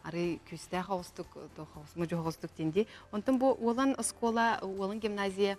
Ары хавстык тохавс мөҗө хавстык тинди. Онтон бу улан школа, улан гимназия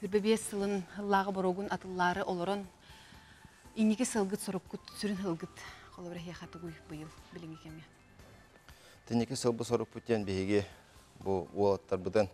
үрбебе сылын лагы борогун атыллары олорон инеге сылгыт соруккут сүрүн хылгыт колобра хехаты гуй быйыл билиң икеме. Тинеке сылбы сорукпутен беге бу уолаттар бутан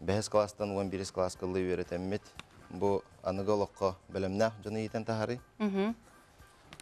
бәс класстан 11 класс кылы беретеммет. Бу аныга локко белемнә жаны итен тахары. Мм.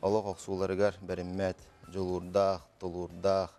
Олог оксуларыгар береммет жолурдах, толурдах,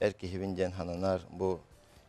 эрки хивинден хананар, бу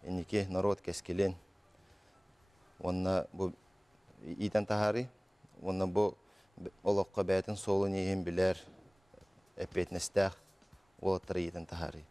иники народ кескелен. Онна бу итен тахари, онна бу олоққа бәтін солы нейін білер, әпетнестәқ, олаттары итен тахари.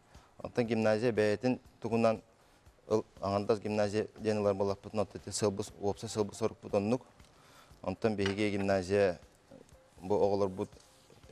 Онтан гимназия бәтін тугунан аңандас гимназия денелар болақ бұтын оттеті сылбыс, опса сылбыс орық бұтыннық. Онтан бейге гимназия бу оғылар бұт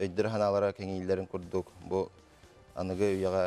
өйдір ханалара кеңейлерін күрдік. Бұ анығы үйаға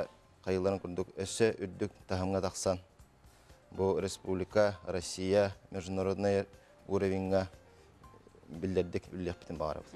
қайыларын күрдік. Өсі үрдік тахымға тақсан. Бұ республика, Россия, международный уровеньға білдердік үллек бітін бағарабыз.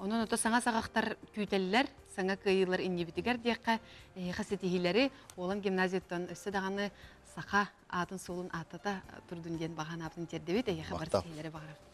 Онон ото саңа сағақтар күйтелілер, саңа кыйылар иннебитигер дейққа қасетихилері олан гимназияттан өсі дағаны сақа атын солын атата тұрдын ден баған абдын тердебет, әйеқі бар сихилері бағарабыз.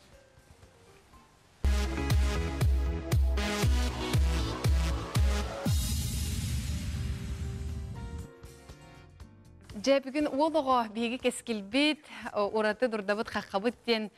Же бүгін олығы бейгі кескілбет, ораты дұрдабыт қаққабыт тен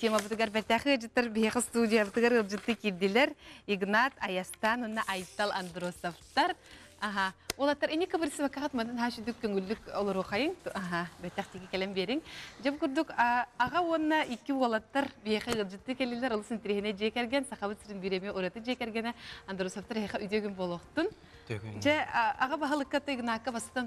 тема бұтығар бәтәқі жыттар бейгі студия бұтығар ұлжытты келділер. Игнат Аястан, ұнна Айтал Андросовтар. Аха, олаттар эне кабырсы вакагат мадан хашы дүк көңүллүк олор окайын. Аха, бетактыгы келем бериң. Жеп күрдүк ага онна икки олаттар бияха гылжытты келилер олсын тирехине жекерген сахабыт сирин биреме ораты жекергене андырусаптар хеха үйдөгүн болохтун. Же ага бахалыккаты гнака бастан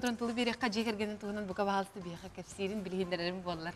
туран тулы берекка жекергенин тугунан бука бахалсы бияха кепсирин билгендерим боллар.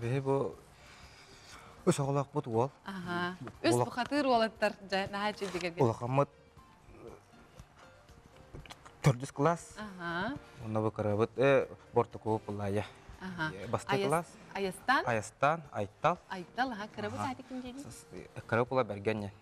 Бе бу Өс оғылақ бұд ол. Аха. Өс төрдүс класс. Ага. Онда бу карабыт э булая. Ага. Баста класс. Аястан. Аястан, Айтал. Айтал, ага, карабыт айты ким жени? Карабыт була бергенне.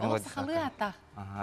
Ол сахалы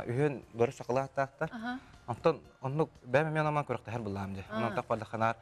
үйен бөрі сақалы атақтар. Ага. Онтон онну бәме мен аман көрөктө һәр булам ди. Онун так балда ханар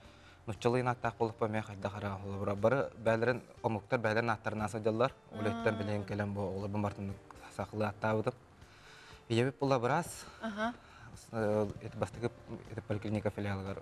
нуччалыын аттаах болуп мен хайда хара олора бары бәлерин омуктар бәлерин аттарына садаллар улеттен билен келем бу олар бу мартын сакылы аттаабыдым иебип була Ага. это бастыгы это поликлиника филиалыгар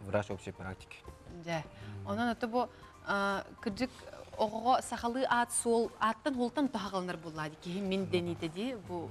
врач общей практики Дә. Онан өтө бу а, кырдык ого сахалы ат сол аттан холтан тагылнар булады ки мен дените ди бу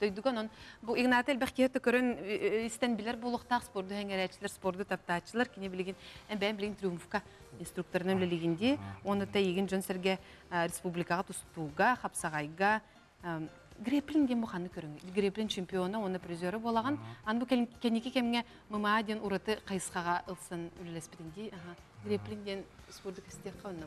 дойдуган он. Бу игнател бахкиятты көрөн истен билер булуктак спорду хәңәрәчләр спорду таптачлар кине билеген бәм билеген триумфка инструкторның билегенде оны та иген жонсерге республикага тустуга хапсагайга греплин дем буханы көрүң греплин чемпионы оны призеры болаган ан бу кеники кемге мымаден ураты кайсыгага ылсын үлелеспитинди ага греплин ден спорду кестек кавна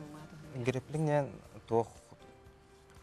мымады греплингнен туох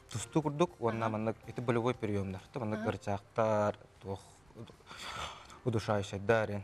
тусту курдук онна маннык это болевой приемдар то маннык ырчаактар туох удушающийдарен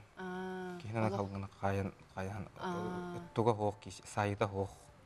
кихинен калгана кайын кайын туга хоох киш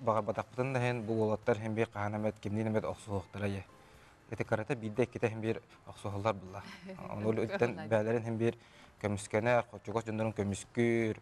бага батакпытын да хен бул олаттар hem bir каанамет кимдинемет оксуоктара е эти карата бидде ките hem bir оксуоллар булла. Onu үттен бәлерин hem bir көмүскөнө хочугос жондорун көмүскүр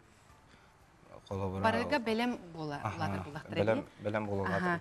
колобура барыга белем була улатыр булактыр белем белем болулар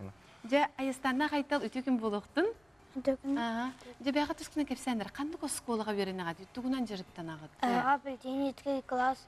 же аястанна кайтал үтүкүн болуктун Ага. Же бяга түскүнө кепсендер. Кандай школага берене гады? Тугунан жырыттан агат. Ага, билдинитки класс.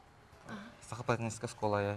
сахапатинская школа я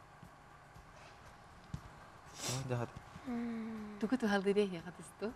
шойдай тусту. Жагада. Тугу ту халдыре я тусту.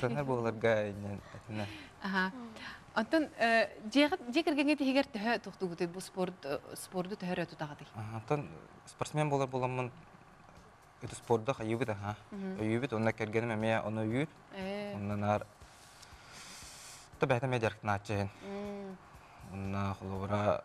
Тонар болар гайнен атына. Ага. Антон жекергенге тегер төхө туктугуты бу спорт спорту төхөрө тутагады. Антон спортсмен болар боламын. Это спортда хайыбыт аха. Үйүбүт онна кергеним эме оны үйүп. Ондан ар Та бәтә медерк начен. Онна холора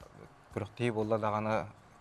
күрәхти болла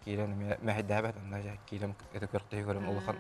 даганы кирен мәһдәбәт онда я кирем это күрәхти көрөм улхан.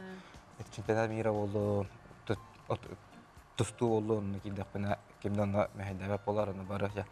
Чемпионат мира болду. Тусту болду оны кидек бина кимден мәһдәбәт болар оны бары я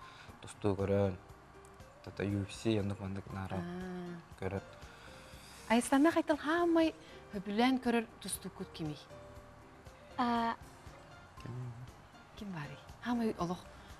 тусту көрөн. Тата UFC янды мандык нара. Көрөт. Айстанда кайтал хамай бүлән көрөр тусту күт кими. Ким бари? Хамай олох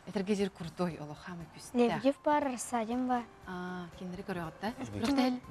этерге курдой олох хамай күстә. Лебедев бар, Рассадин бар. А, киндери да?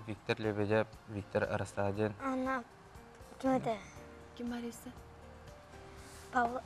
Виктор Лебедев, Виктор Арастадин. Ана. Ким это? Ким бар есе? Павел.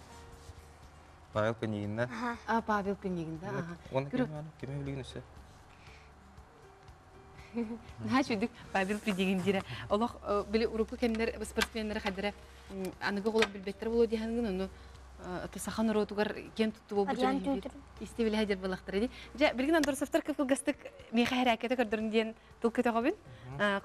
Павел Пенигинна. А, Павел Пенигинда. Ага. Оны кем кем билген үсе? Нач үдік Павел Пенигин дире. Олох биле урупу кемдер спортсмендер хадыра аныга голор билбеттер боло дихангын ону аты сахан ротугар кен тутту болбу жана истебиле хадер балактар ди. Жа билген андор софтар кыфыл гастык ми харакеты көрдөрүн диен тул кете габын.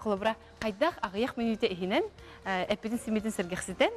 Колобра кайдах агыяк минуте ихинен эпидин симитин сергекситен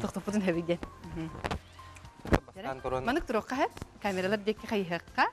токтопутун хебиген. Манык турокка хэ камералар декки хайхакка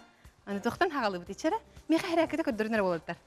аны токтан хагалы бит ичере ми харакеты көрдөрүнөр болоттар.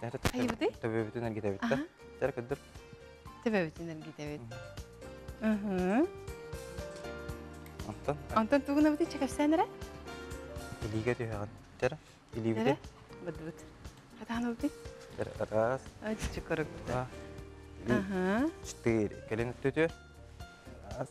Хайбыты? Төбөбүтүн эргите бит да. Жара. Төбөбүтүн. Мм. Антон. Антон тугуна бит чекапсанара? Илиге түйәгән. Жара. Илиге. Бит бит. Хатаны бит. Раз. Два. Ага. Четыре. Келен төтө. Раз.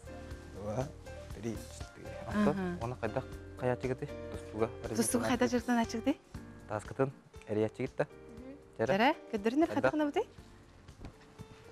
Два. Три. Четыре. Антон. Оны кайда кая чигити? Тустуга. Тустуга кайда жыртан ачыгды? Таскытын эрия бит.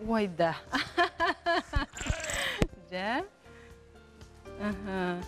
Ойда. Жа.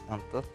Антон.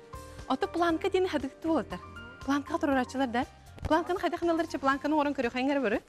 Ото планка дени хадыкты болотар. Планка турарачылар да. Планканы қайда қаналарчы планканы орын көрі қайыңар бірі?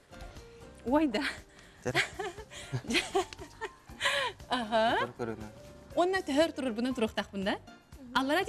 Ойда. Аха. Онна тәһәр турыр буны турыктак бунда. Аллара.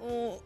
О.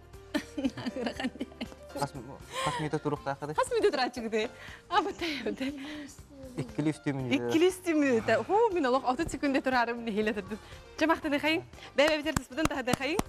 Мете тұрықта ақады? Қас мете тұра чыгды. Абытай абытай. Иккілі үстемін. Иккілі үстемін. Ху, мен олық 30 секунде тұрарым не хейле тұрдым. Жамақты дайқайын. Бәбә бітер тұспыдын тағы дайқайын.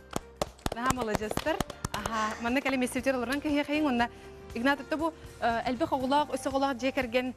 Наға малажастар. Аха, манна кәлі месептер оларан кәйе қайын. Онда Игнат өтті бұл әлбі қоғылақ, өсі қоғылақ жекерген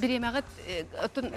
биремагат отун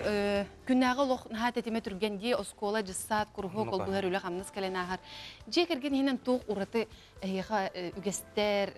күннәгы лох нахат этеме түргенди оскола жссат курху колдулар үле хамныс каленахар же керген хинен тук ураты эйха үгестер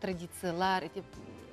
традициялар эти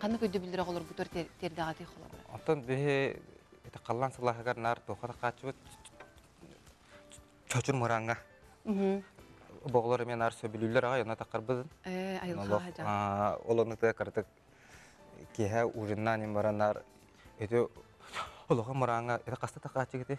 каны көйдө билдире колор бутор тердагаты холор Онтон бе это қаллан сылахагар нар тохата качыбыт чочур боголор мен ар яна э кеһе ужиннан им это олоға мұраңа это қаста тақачы кете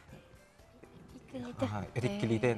эриккилите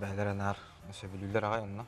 бәлеренар онна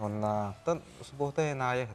онна тан суббота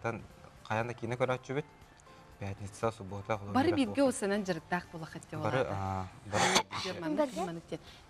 тан каянда кине көрөчү бит пятница суббота бары бирге осынан жырыктак була хатте бары бары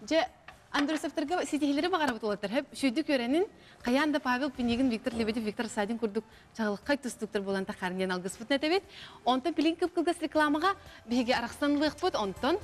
же Андросовтарга сетихилери багара бутулаттар. Хеп шүйдүк көренин каянда Павел Пенигин, Виктор Лебедев, Виктор Садин курдук чагылыккай тустуктар болан тахарнен алгыспыт нетебет. Онтон пилин кып кылгас рекламага беге аракстанлык бут. Онтон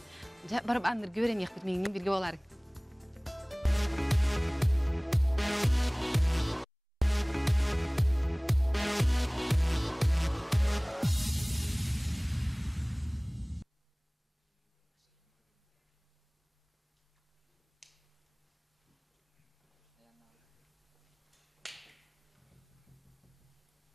барып андыр көрен яхбит меңнин бирге болар.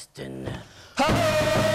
してんねん。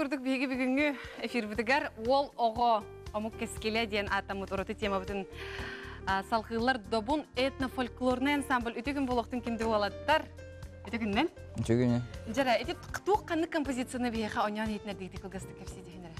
Курдук биги бүгүнгү эфир бутыгар ол ого омук кескеле диен атамыт ороты тема бүтүн салкыылар добун этнофольклорный ансамбль. Үтөгүн болохтун кинди болаттар үтөгүннен Жүгіне. жара эти ктук канны композицияны бияха оньон хитнер дигди кылгасты кепси дихинере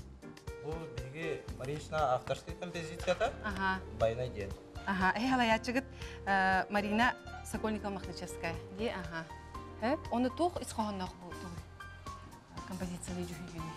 Бұл биги Маришна авторский композицията ага Байна ден. ага э халаячыгыт марина сокольникова махначевская ди ага э оны тух исхохоннох бу композицияны жүхүйгүнү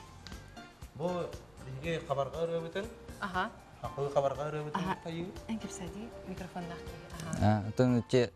Бұл биги хабарға өрөбүтін, ага хақылы хабарға өрөбүтін Ага. тайы. эн кепсади микрофоннах ага А, Тон үтте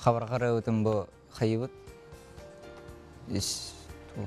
хабарға өтім бұ қайыбыт. Ис, ту.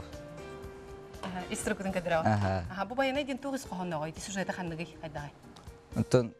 Ага, иструкутун кадырау. Ага. Ага, бу баянай ден тугыз кохонногой, ти сюжеты ханныгы кайдагай. Тон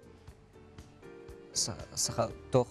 саха тоқ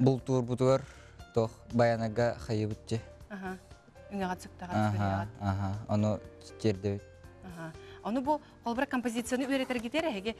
бұл тур бутуар тоқ баянага қайыбыт те. Ага. Үңага цуктага Ага, цуктага. ага, оны жерде Ага. Оны бу колбура композицияны үйретер гитер эге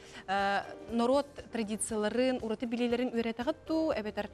народ традицияларын, ураты билелерин үйретагы ту эбетер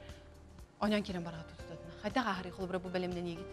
онан келен барга тутатына. Хайда гахри колбура бу белемден егит.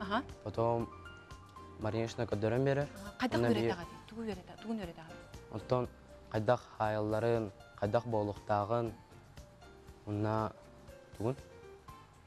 Ага. Потом Маринишна көдөрөн бері. Кайда Онан бии- үйретагы, тугу үйретагы, тугун үйретагы. Онтон кайдак хайылларын, кайдак болуктагын, уна тугун.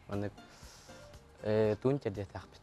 Аны э тугун терде тахпит.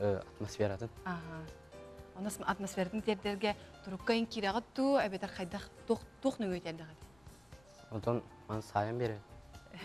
Э атмосфератын. Ага. Онос атмосфератын тердерге туруккайын кирагы ту эбетер хайда тух тух нүгөй тердагы. Онтон ман сайын бері.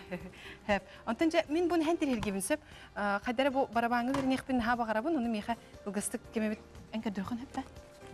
Хәп. Онтан жа мен буны һән тирер гибинсеп, кадәре бу барабаңы вернех бин ха багарабын, уны миха угыстык кемебит энке дөрхөн хәп та.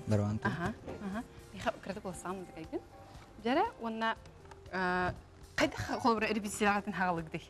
барван ту. Жара онна ди.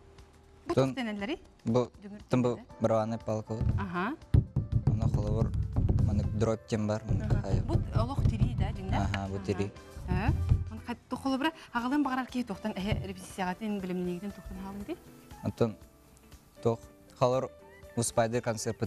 Бу туктенелери? Бұл тым бұл барваны палка бұд. Ага. Оны қолы бұр, мұны дроп тем бар, мұны қайып. Бу олох тири да, динда. Ага, бұл тири. Ха. Оны кайда холбра хагалын багарар ки токтан э репетициягатын билимнигиден токтан халын ди. Антон успайды концерт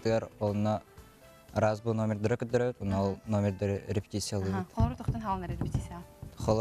раз бұл номер оны ол номерді репетициялы Ага. токтан халын репетиция. Ха,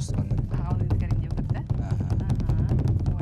просто оны. Хагалын дигәрен деп да. Ага.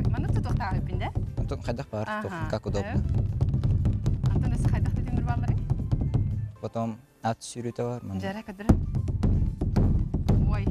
Маны тут токтага бинде. Антон қайдақ бар, как удобно. Антон эс хайдак дедим баллары. Потом ат сүйреті бар. Жара кадыр. Ой.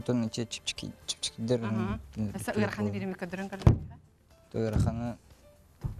Антон içe чипчики, чипчикдер. Ага. Эсе ыгырханы бирими кадырын кадыр. Тойраханы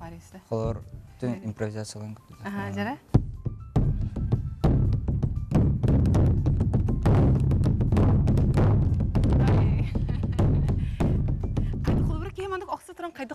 Бар эсе. холор түн импровизациялан күтті. Ага, жара.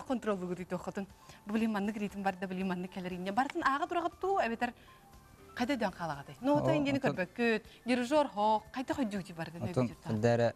Контроллугу дейт окотун. Били маннык ритм бар да келеринне. Бартын ту эбетер кайда дан калагады. Ну та О, ингени антон- көрбөккөт. Дирижер хо кайда хөдүгти бар да Антон, дәрі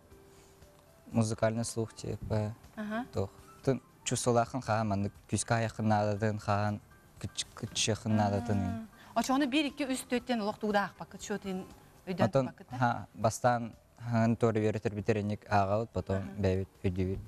музыкальный слух типа. Ага. Тоқ. Тын чувстволахын хаан манды күскі аяқын нададын хаан күтші яқын нададын. Очоны бир икки үс төттен локтугда акпак чөтин өйдөн та. ха бастан хаан торы веретер битеренек ағауд, потом бәбит өдюбит.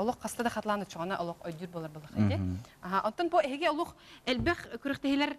Олох каста да хатланы чоғана олох өйдүр болар болар хайде. Мгм. Аха, онтон бу эге олох элбэх күрөхтәһиләр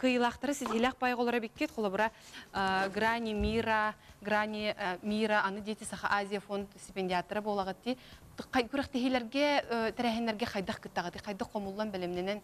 кыйлактары сиз хилах байгылары биккет холобра грани мира, грани э, мира аны дети саха Азия фонд стипендиаторы болагатти. Күрөхтәһиләргә тәрәһеннәргә хайдах кыттагы, хайда комуллан белемненен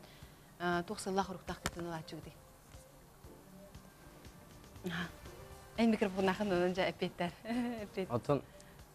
туксыллах рухтах кытын лачыгды. Аха. Эй микрофон ахын онжа эпеттер. Эпет. Онтон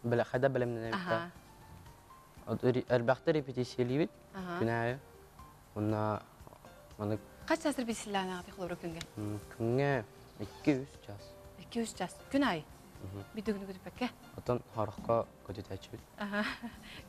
біле қайда білімнен Аха. Репетициялейбіт Аха. күнәйі. Онна маны Kaç çasır bir silahını ağatı kulubra künge? күнгө 200 час. 200 ças. Gün ay. Bir düğünü güdüp bekke. Отон хорохко көтүтәчүбүт. Aha.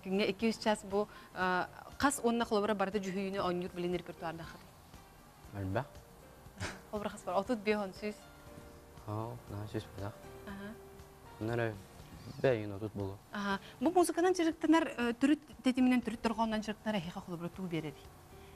Günge 200 ças bu aa, kas onna kulubra barda cühüyünü oynur bilin repertuarda xat. Алба. Kulubra kas var. Otut bir hon süs. Haa, на сүз бадак. Aha. Нары бәйин отут болу. Aha. Bu muzikadan çırıktınar türüt tetiminen türüt torğondan çırıktınar ehe kulubra tu beredi.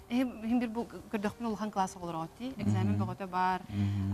Eh, hem bir bu gördükmen ulhan klası olur oti. Examen bogota bar.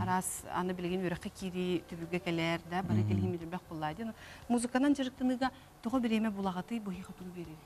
Aras аны билген үрәккә кири төбүгә келәр дә бары кел хим бер куллайды. Музыканан чырыктыныга тога биреме булагаты бу хи хатулу берер.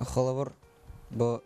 Холовор бу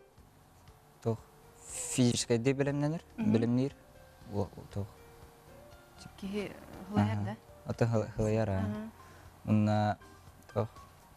тох физическое де билимнер. О, тох. Ки хлаяр да. Ата хылаяра. Унна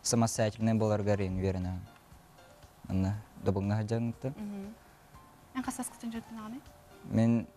самостоятельный болар гарин касас кытын жыртын аны. Мен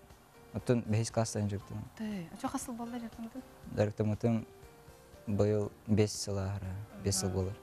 быйыл 5 сылары, 5 жыл болар.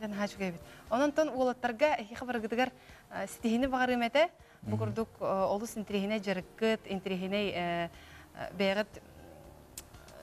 Ден хач гебит. Онон тон улаттарга хи хабар гыдыгар стихини багыр эмете. Бу курдук олус интрихине жырыккыт, интрихине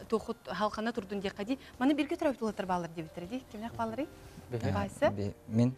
тухут халкана турдун декади. Маны бирге төрөп улаттар балар дебиттер ди. Кимнек балары? Вайсы? Мен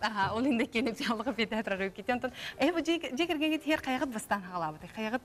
аха, ол инде кенеп жалыгы бете турар кетен тон. Э бу жекерген хер кайгыт бастан хагалабыды. Кайгыт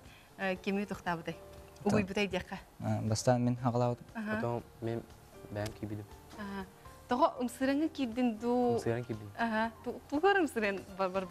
кеми тухтабыды. Угуй бутай дека. бастан мен хагалабыдым. Отон мен бәм кибидим. Аха. Тога умсырыңы кидин ду. Умсырың кибидим. Аха. Тугар умсырын бар.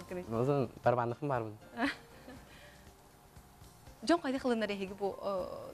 Жон кылынар эһиги бу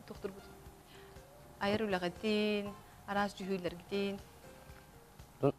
туктур бут. Айыр улагатын, арас жүһүлергитин. Тун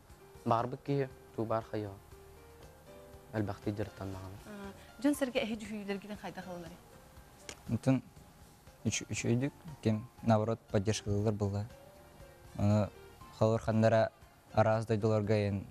барбык ки ту бар хая. Әлбәхти диртан маган. Жон серге эһи жүһүлергитин кайда кылынар. Отун үч үч өйдүк, кем наоборот поддержкалар булды. Аны халыр хандара араздай доларга ен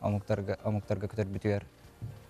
амуктарга амуктарга көтөр бүтүер.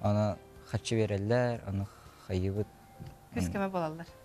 Аны хатчы берелер, аны хайыбыт. Күскеме болалар. Аха.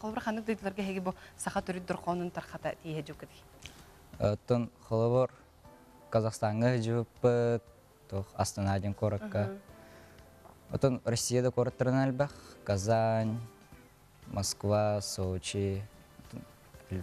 Колбар ханнык дойдуларга эһиги бу саха төрүт дурконун тархата тие жукыди. Оттон холобор Казахстанга жуппыт, тох Астанаден коракка. Оттон Россияда кораттырын албах, Казань, Москва, Сочи,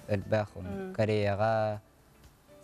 элбах, Кореяга.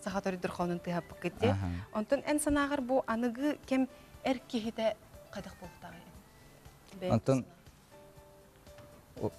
Саха төрүт дурконун тыга быкыты. Онтон эн санагар бу аныгы кем эркихите кайдак болуктагы. Онтон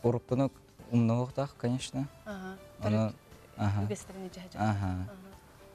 уруппунук умновуктах, конечно. Ага. Аны ага. Ага.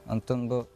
Антон бу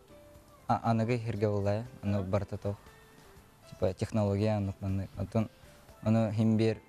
аныгы хирге булай, аны барта тох. Типа технология аныкманы. Антон аны химбер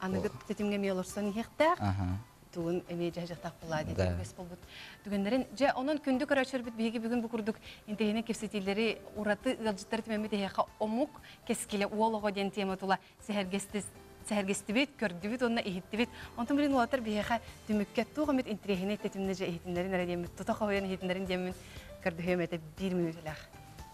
Аныгы тетимге мелорсон хехтак. Ага. Тугун эме жаһа жактак булады. Да. Бес болбут. Дүгендерин же онон күндү көрөчөр бит биги бүгүн бу курдук интехине кепсетилери ураты ылжыттар тимеме дехека омук кескиле уолого ден тема тула сехергестис сәргестібет, көрдібет, онына ихиттібет. Онтын білін олатар бейеға түмікке туғымет интрехіне тетіміне же ихиттіндерін әрі демін, тұта қауын ихиттіндерін демін көрдіхем әті бір минут әләқ.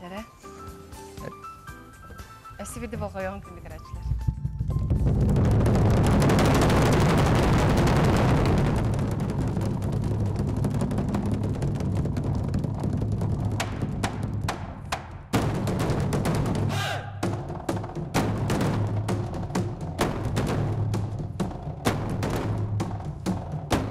Жара? Әсі біді болғайығын күнді көрәтшілер.